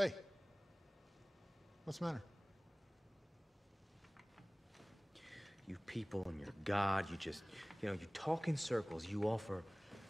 Hey, what's the matter? You people and your God, you just, you know, you talk in circles. You offer,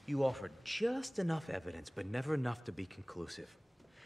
you offer just enough evidence, but never enough to be conclusive.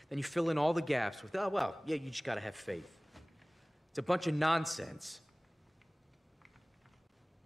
Then you fill in all the gaps with, oh, well, yeah, you just gotta have faith. It's a bunch of nonsense.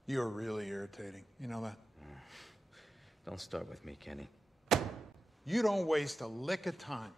You're really irritating. You know that? Don't start with me, Kenny. You don't waste a lick of time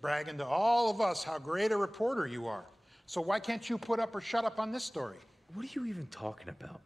bragging to all of us how great a reporter you are. So why can't you put up or shut up on this story? What are you even talking about?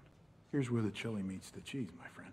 Here's where the chili meets the cheese, my friend.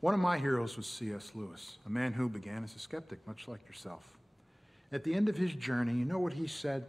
One of my heroes was C.S. Lewis, a man who began as a skeptic, much like yourself. At the end of his journey, you know what he said?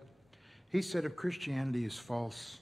He said, if Christianity is false,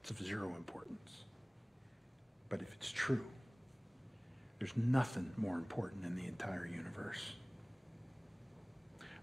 it's of zero importance. But if it's true, there's nothing more important in the entire universe.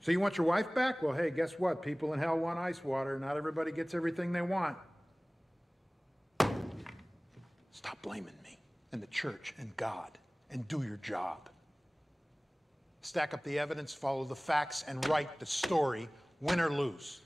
So you want your wife back? Well, hey, guess what? People in hell want ice water. Not everybody gets everything they want. Stop blaming me and the church and God and do your job. Stack up the evidence, follow the facts, and write the story, win or lose.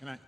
Good night.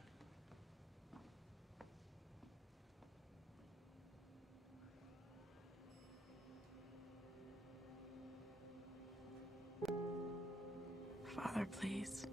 Father, please,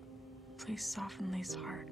please soften Lee's heart.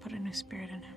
Put a new spirit in him.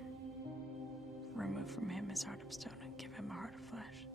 Remove from him his heart of stone and give him a heart of flesh.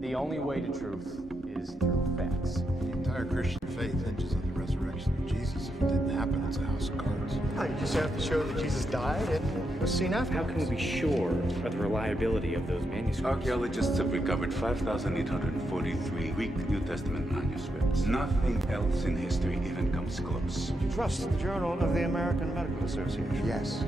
The only way to truth is through facts. The entire Christian faith hinges on the resurrection of Jesus. If it didn't happen, it's a house of cards. You just have to show that Jesus died and was seen after. How can we be sure of the reliability of those manuscripts? Archaeologists have recovered 5,843 Greek New Testament manuscripts. Nothing else in history even comes close. You trust the Journal of the American Medical Association? Yes,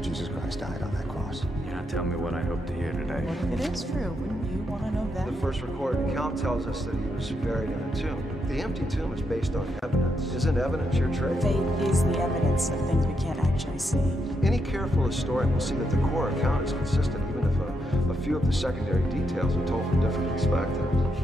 Jesus Christ died on that cross. You're not telling me what I hope to hear today. What if it is true? Wouldn't you want to know that? The first recorded account tells us that he was buried in a tomb. The empty tomb is based on evidence. Isn't evidence your trade? Faith is the evidence of things we can't actually see. Any careful historian will see that the core account is consistent, even if a, a few of the secondary details are told from different perspectives.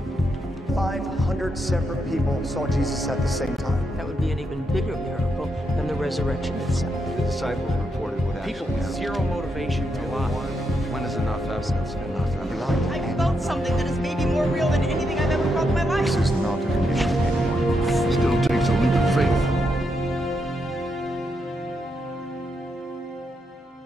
500 separate people saw Jesus at the same time. That would be an even bigger miracle than the resurrection itself. The disciples reported what People with zero motivation to lie. When is enough absence enough evidence? I felt something that is maybe more real than anything I've ever felt in my life. This is not a condition anymore. Still takes a leap of faith.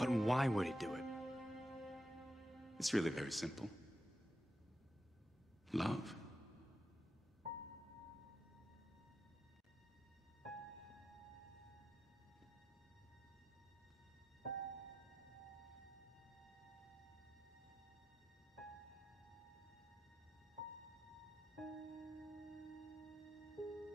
But why would he do it? It's really very simple. Love.